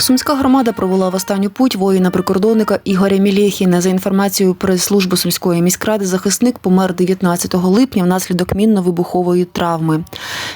Сумська громада провела в останню путь воїна-прикордонника Ігоря Мілєхіна. За інформацією прес-служби Сумської міськради, захисник помер 19 липня внаслідок мінно-вибухової травми.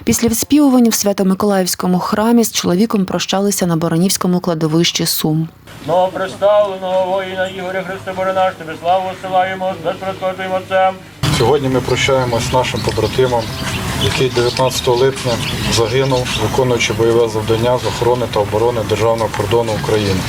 Після відспівування в Свято-Миколаївському храмі з чоловіком прощалися на Боронівському кладовищі Сум. Новоприставленого воїна Ігоря Христобора наш, тобі славу осилаємо з безпродкотим отцем. Сьогодні ми прощаємось з нашим побратимом, який 19 липня загинув, виконуючи бойове завдання з охорони та оборони державного кордону України.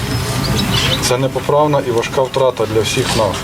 Це непоправна і важка втрата для всіх нас.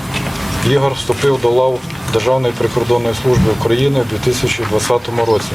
Ігор вступив до лав Державної прикордонної служби України у 2020 році.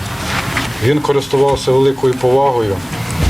Він користувався великою повагою,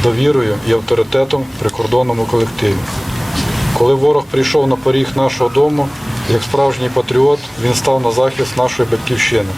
довірою і авторитетом в прикордонному колективі. Коли ворог прийшов на поріг нашого дому, як справжній патріот, він став на захист нашої батьківщини.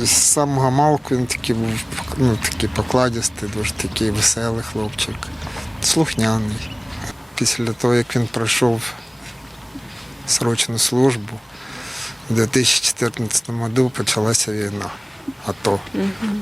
З самого малку він такий був ну, такий покладістий, дуже такий веселий хлопчик, слухняний. Після того, як він пройшов срочну службу, у 2014 році почалася війна, АТО.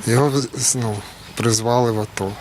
Його ну, призвали в АТО.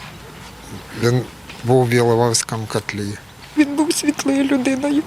Він був в Біловарському котлі. Він був світлою людиною.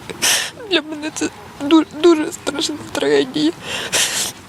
Для мене це дуже, дуже страшна трагедія.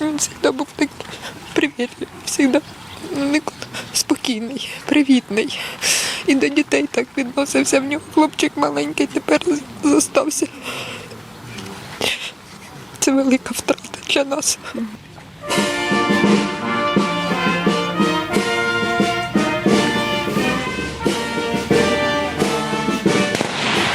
Він завжди був такий привітний, завжди спокійний, привітний. І до дітей так відносився. В нього хлопчик маленький тепер зостався. Це велика втрата для нас.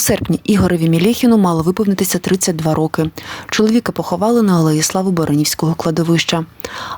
Серпні Ігореві Мілєхіну мало виповнитися 32 роки. Чоловіка поховали на алеї Слави Боронівського кладовища.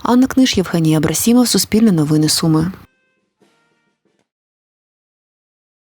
Анна Книж, Євгенія Абрасімов, Суспільне новини Суми.